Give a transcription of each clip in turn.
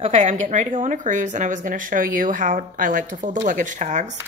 Okay, I'm getting ready to go on a cruise and I was gonna show you how I like to fold the luggage tags.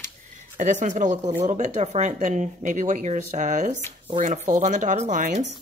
Now, this one's gonna look a little bit different than maybe what yours does. We're gonna fold on the dotted lines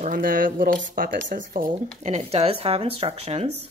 or on the little spot that says fold. And it does have instructions.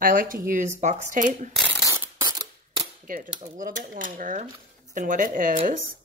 I like to use box tape to get it just a little bit longer than what it is.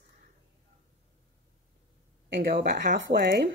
And go about halfway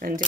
and do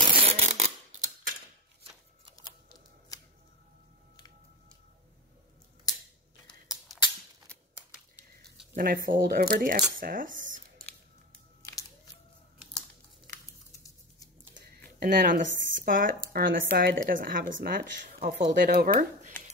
Then I fold over the excess. And then on the spot or on the side that doesn't have as much, I'll fold it over. And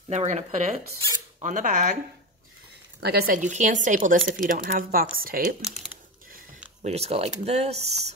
then we're gonna put it on the bag. Like I said, you can staple this if you don't have box tape. We just go like this.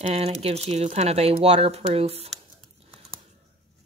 And it gives you kind of a waterproof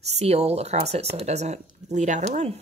seal across it so it doesn't bleed out or run.